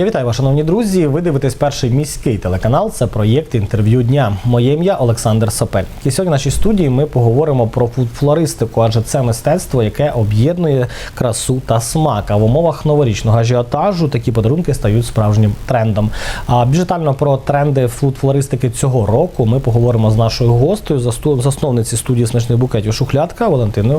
Я вітаю вас, шановні друзі. Ви дивитесь перший міський телеканал. Це проєкт інтерв'ю дня. Моє ім'я Олександр Сопель. І сьогодні в нашій студії ми поговоримо про флористику, адже це мистецтво, яке об'єднує красу та смак. А в умовах новорічного ажіотажу такі подарунки стають справжнім трендом. А більш детально про тренди флористики цього року ми поговоримо з нашою гостею, засновниці студії смачних букетів Шухлядка Валентиною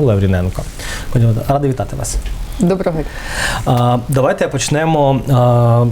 Левріненко. Радий вітати вас. Доброго дня. Давайте почнемо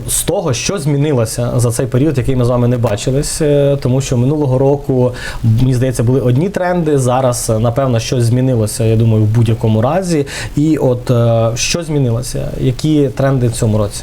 з того, що змінилося за цей період, який ми з вами не бачились, е, тому що минулого року, мені здається, були одні тренди. Зараз, е, напевно, щось змінилося, я думаю, в будь-якому разі. І от е, що змінилося? Які тренди в цьому році?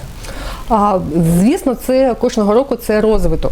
А, звісно, це кожного року це розвиток.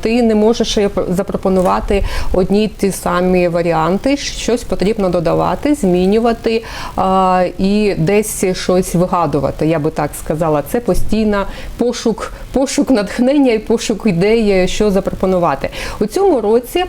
Ти не можеш е, запропонувати одні й ті самі варіанти. Щось потрібно додавати, змінювати а, і десь щось вигадувати. Я би так сказала. Це постійно пошук, пошук натхнення і пошук ідеї, що запропонувати. У цьому році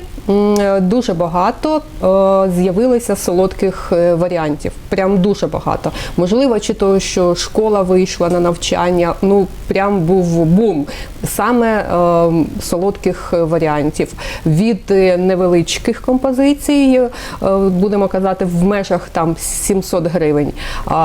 дуже багато е, з'явилося солодких е, варіантів. Прям дуже багато. Можливо, чи то, що школа вийшла на навчання. Ну прям був бум саме е, солодких варіантів від е, невеличких композицій, е, будемо казати, в межах там 700 гривень,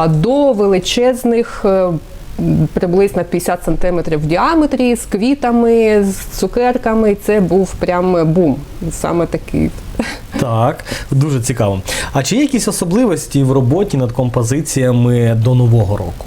до величезних. Приблизно 50 сантиметрів в діаметрі з квітами, з цукерками. Це був прям бум. Саме такий. Так, дуже цікаво. А чи є якісь особливості в роботі над композиціями до нового року?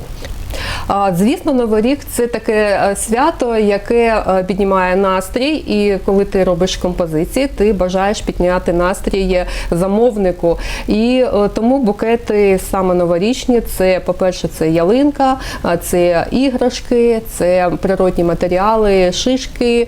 Звісно, Новий рік це таке е, свято, яке е, піднімає настрій, і коли ти робиш композиції, ти бажаєш підняти настрій замовнику. І е, тому букети саме новорічні це, по-перше, це ялинка, це іграшки, це природні матеріали, шишки,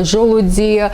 жолуді,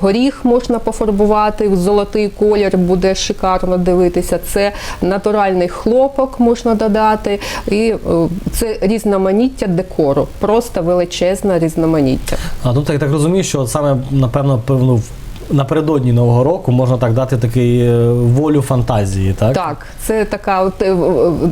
горіх можна пофарбувати в золотий колір, буде шикарно дивитися. Це натуральний хлопок можна додати. І е, це різноманіття декору, просто величезне різноманіття. А тобто я так розумію, що саме напевно певно в- напередодні нового року можна так дати такий е, волю фантазії, так? Так, це така от е,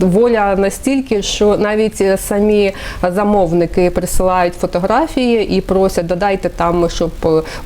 воля настільки, що навіть е, самі замовники присилають фотографії і просять додайте там, щоб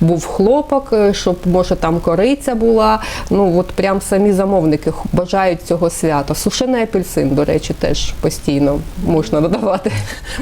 був хлопок, щоб може там кориця була. Ну от прям самі замовники бажають цього свята. Сушений апельсин, до речі, теж постійно можна додавати.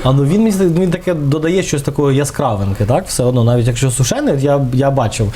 А ну він він таке додає щось такої яскравинки, так? Все одно, навіть якщо сушений, я, я бачив,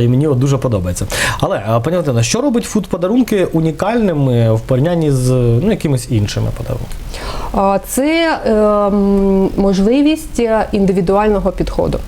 і мені от дуже подобається. Але, е, пані Валентина, що робить фуд-подарунки унікальними в порівнянні з ну, якимись іншими подарунками? Це ем, можливість е, індивідуального підходу.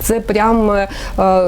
Це прям е,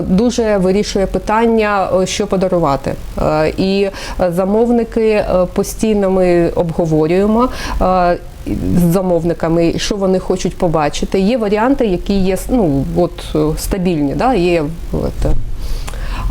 дуже вирішує питання, що подарувати. Е, І замовники постійно ми обговорюємо. З замовниками, що вони хочуть побачити. Є варіанти, які є ну, от, стабільні, да? є от,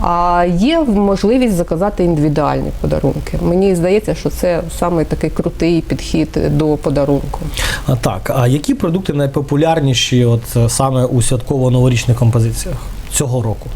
а є можливість заказати індивідуальні подарунки. Мені здається, що це саме такий крутий підхід до подарунку. А, так, а які продукти найпопулярніші от е, саме у святково-новорічних композиціях цього року?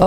Е,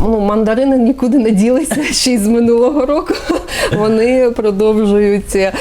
ну, мандарини нікуди не ділися ще й з минулого року. Вони продовжують е,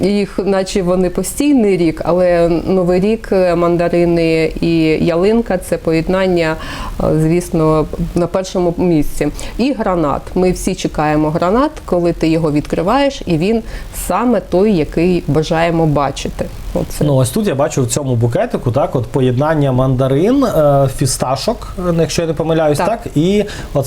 їх, наче вони постійний рік, але новий рік е, мандарини і ялинка це поєднання, е, звісно, на першому місці. І гранат. Ми всі чекаємо гранат, коли ти його відкриваєш, і він саме той, який бажаємо бачити. Оце. Ну, ось тут я бачу в цьому букетику, так, от поєднання мандарин, е, фісташок, е, якщо я не помиляюсь, так. Так. і от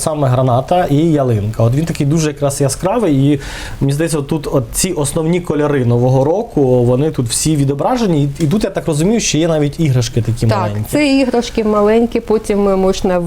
саме граната і ялинка. От він такий дуже якраз яскравий, і мені здається, от тут от ці основні кольори нового року, вони тут всі відображені. І, тут я так розумію, що є навіть іграшки такі Так, маленькі. це іграшки маленькі, потім можна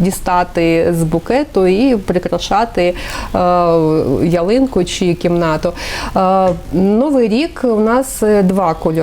дістати з букету і прикрашати е, ялинку чи кімнату. Е, Новий рік у нас е, два кольори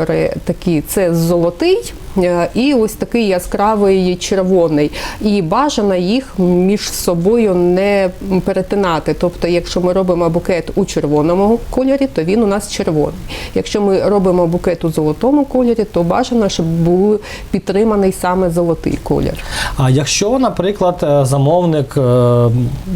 такі: це золотий. Е, і ось такий яскравий червоний. І бажано їх між собою не перетинати. Тобто, якщо ми робимо букет у червоному кольорі, то він у нас червоний. Якщо ми робимо букет у золотому кольорі, то бажано, щоб був підтриманий саме золотий колір. А якщо, наприклад, е, замовник е,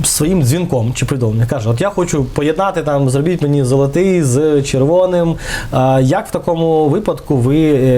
своїм дзвінком чи придомник каже, от я хочу поєднати там, зробіть мені золотий з червоним. Як в такому випадку ви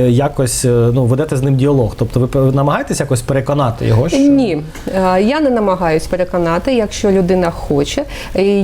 якось ну, ведете з ним діалог? Тобто ви намагаєтесь якось переконати його? Що... Ні, е, я не намагаюсь переконати, якщо людина хоче,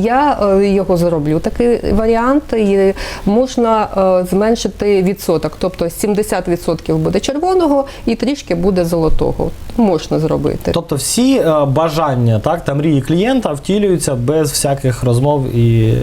я е, його зроблю такий варіант, і можна е, зменшити відсоток, тобто 70% буде червоного і трішки буде золотого. Можна зробити. Тобто всі бажання, так, та мрії клієнта втілюються без всяких розмов і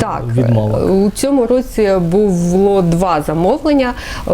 Так, відмовок. у цьому році було два замовлення.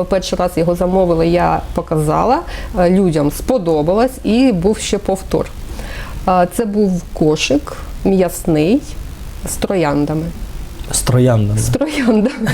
Перший раз його замовили, я показала, е, людям сподобалось і був ще повтор. Е, Це був кошик м'ясний з трояндами. З трояндами. З трояндами.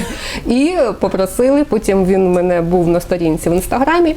І попросили, потім він мене був на сторінці в інстаграмі.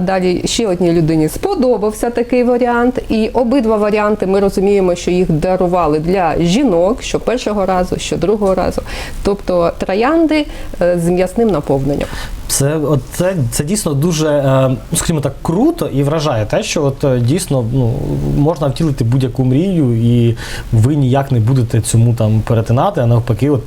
Далі ще одній людині сподобався такий варіант. І обидва варіанти ми розуміємо, що їх дарували для жінок, що першого разу, що другого разу. Тобто троянди е, з м'ясним наповненням. Це, от це, це дійсно дуже, е, ну, скажімо так, круто і вражає те, що от е, дійсно ну, можна втілити будь-яку мрію, і ви ніяк не будете цьому там перетинати, а навпаки, от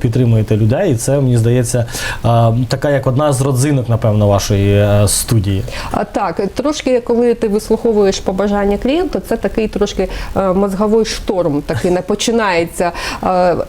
підтримуєте людей. І це мені здається е, така як одна з родзинок, напевно, вашої е, студії. А так, трошки, коли ти вислуховуєш побажання клієнта, це такий трошки мозговий шторм, такий не починається.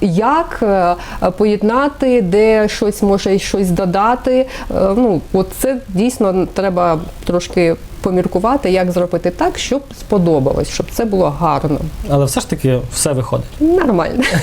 Як поєднати, де щось може щось додати. Ну, от це дійсно треба трошки поміркувати, як зробити так, щоб сподобалось, щоб це було гарно. Але все ж таки все виходить. Нормально.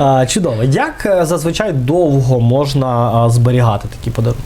Е, Чудово. Як е, зазвичай довго можна е, зберігати такі подарунки?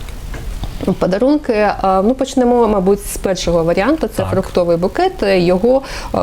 Подарунки, е, ну почнемо, мабуть, з першого варіанту. Це Так. фруктовий букет. Його е,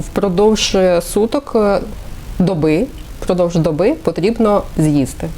впродовж суток е, доби, впродовж доби потрібно з'їсти.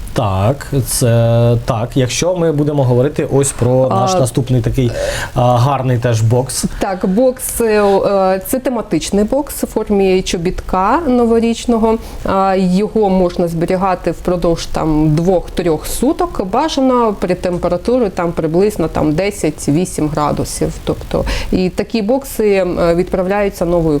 Так, це так. Якщо ми будемо говорити ось про наш А, наступний такий а, гарний теж бокс. Так, бокс е, це тематичний бокс у формі чобітка новорічного. А, Його можна зберігати впродовж там двох-трьох суток. Бажано при температурі там приблизно там 10-8 градусів. Тобто і такі бокси е, відправляються новою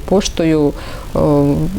поштою. е,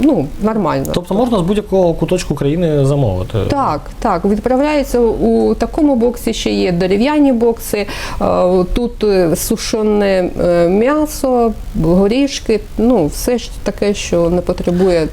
Ну нормально. Тобто можна з будь-якого куточку країни замовити. Так, так, відправляється у такому боксі. Ще є дерев'яні бокси. Е, Тут е, сушене е, м'ясо, горішки, ну все ж таке, що не потребує.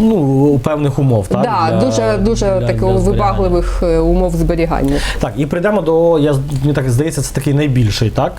Ну, у певних умов, так? да, для- дуже дуже для- таких вибагливих умов зберігання. Так, і прийдемо до, я мені так здається, це такий найбільший, так?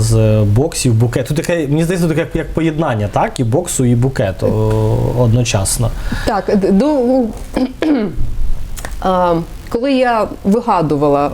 З боксів, букет. Тут таке, мені здається, тут як, як поєднання, так? І боксу, і букету одночасно. Так, до коли я вигадувала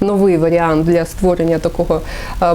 новий варіант для створення такого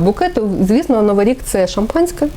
букету, звісно, новий рік це шампанське.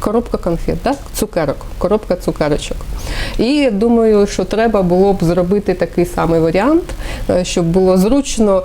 Коробка конфет, так? цукерок, коробка цукерочок. І думаю, що треба було б зробити такий самий варіант, е, щоб було зручно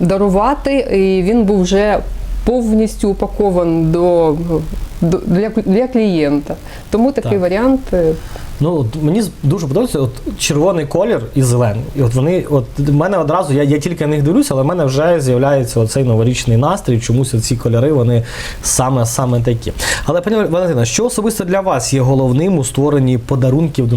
дарувати, і він був вже повністю упакований до, до для, для клієнта. Тому такий Так. варіант е, Ну, от мені дуже подобається от червоний колір і зелений. І от вони, от в мене одразу, я, я тільки на них дивлюся, але в мене вже з'являється оцей новорічний настрій. Чомусь ці кольори вони саме саме такі. Але пані Валентина, що особисто для вас є головним у створенні подарунків до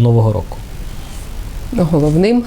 Нового року? головним.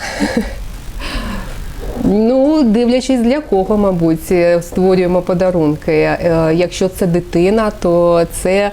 Ну, дивлячись для кого, мабуть, е, створюємо подарунки. Е, Якщо це дитина, то це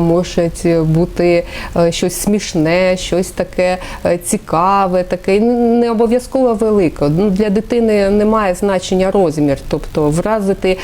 може бути е, щось смішне, щось таке цікаве, таке не обов'язково велике. Ну, Для дитини немає значення розмір. Тобто вразити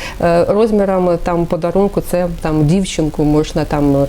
розміром там подарунку це там дівчинку можна там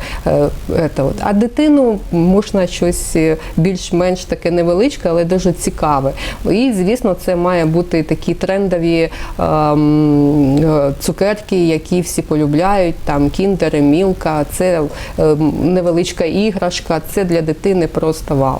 а дитину можна щось більш-менш таке невеличке, але дуже цікаве. І звісно, це має бути такі трендові ем, е, цукерки, які всі полюбляють, там кіндери, мілка, це ем, невеличка іграшка, це для дитини просто вау.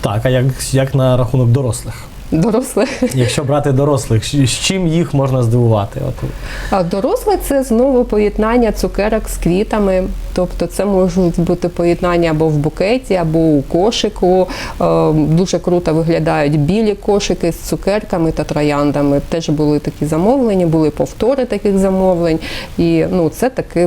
Так, а як, як на рахунок дорослих? Доросле. Якщо брати дорослих, з чим їх можна здивувати? От А доросле це знову поєднання цукерок з квітами. Тобто це можуть бути поєднання або в букеті, або у кошику. Е, Дуже круто виглядають білі кошики з цукерками та трояндами. Теж були такі замовлення, були повтори таких замовлень. І ну, це таки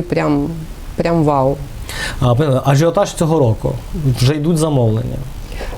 прям, прям вау. Ажіотаж цього року вже йдуть замовлення.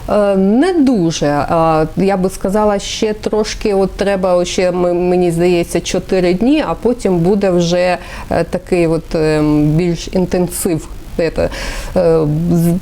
Е, Не дуже. Е, Я би сказала, ще трошки. От треба ще мені здається 4 дні, а потім буде вже е, такий от ем, більш інтенсив.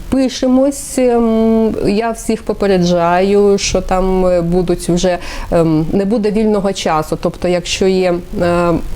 Пишемось. ем, Я всіх попереджаю, що там будуть вже ем, не буде вільного часу. Тобто, якщо є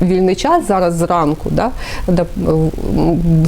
вільний час зараз зранку, да,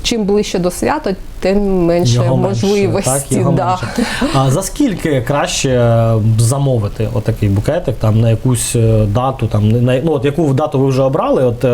чим ближче до свята, тим менше Його менше, можливості. так, його да. менше. А за скільки краще е, замовити отакий букетик там на якусь е, дату, там на ну от яку дату ви вже обрали? От е,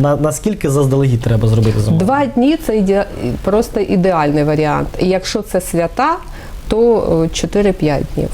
на наскільки заздалегідь треба зробити замовлення? Два дні це іде... просто ідеальний варіант. І якщо це свята, то е, 4-5 днів.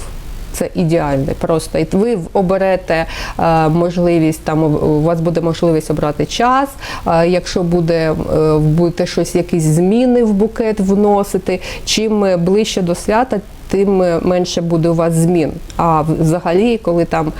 Це ідеальне просто. І ви оберете е, можливість, там у- вас буде можливість обрати час. Е, якщо буде е, будете щось, якісь зміни в букет вносити, чим ближче до свята, тим менше буде у вас змін. А взагалі, коли там.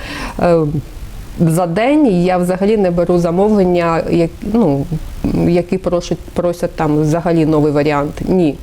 за день я взагалі не беру замовлення, як, ну, які просять, просять там взагалі новий варіант. Ні.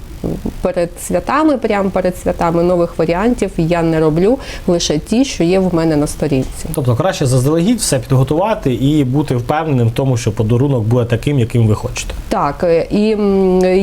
Перед святами, прямо перед святами нових варіантів я не роблю лише ті, що є в мене на сторінці. Тобто краще заздалегідь все підготувати і бути впевненим в тому, що подарунок буде таким, яким ви хочете. Так, е, і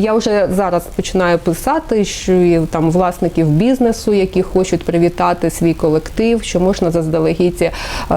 я вже зараз починаю писати, що там власників бізнесу, які хочуть привітати свій колектив, що можна заздалегідь е,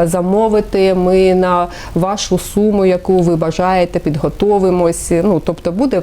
замовити. Ми на вашу суму, яку ви бажаєте, підготовимось. Ну тобто буде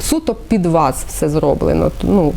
суто під вас все зроблено. Ну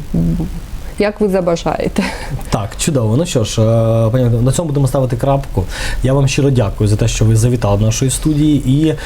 як ви забажаєте. Так, чудово. Ну що ж, е, пані на цьому будемо ставити крапку. Я вам щиро дякую за те, що ви завітали до нашої студії. І е,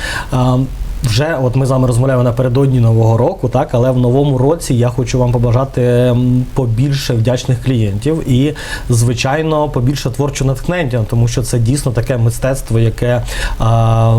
вже от ми з вами розмовляємо напередодні нового року, так, але в новому році я хочу вам побажати побільше вдячних клієнтів і, звичайно, побільше творчого натхнення, тому що це дійсно таке мистецтво, яке а,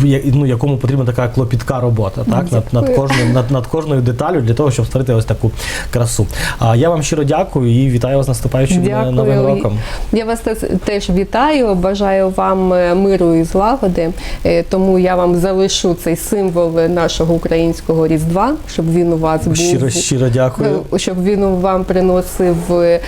в ну, якому потрібна така клопітка робота, так, над, над, кожною, над, над кожною деталю для того, щоб створити ось таку красу. А я вам щиро дякую і вітаю вас наступаючим е, Дякую. новим роком. Я вас теж- вітаю, бажаю вам е, миру і злагоди. Е, Тому я вам залишу цей символ нашого українського різдва, щоб він у вас був. Щиро, щиро дякую. е, Щоб він вам приносив е,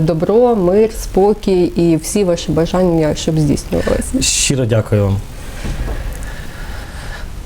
добро, мир, спокій і всі ваші бажання, щоб здійснювалися. Щиро дякую вам.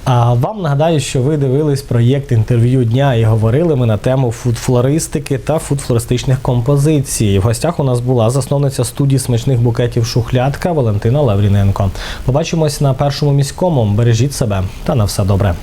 А вам нагадаю, що ви дивились проєкт інтерв'ю дня і говорили ми на тему фудфлористики та фудфлористичних композицій. В гостях у нас була засновниця студії смачних букетів Шухлядка Валентина Лавріненко. Побачимось на першому міському. Бережіть себе та на все добре.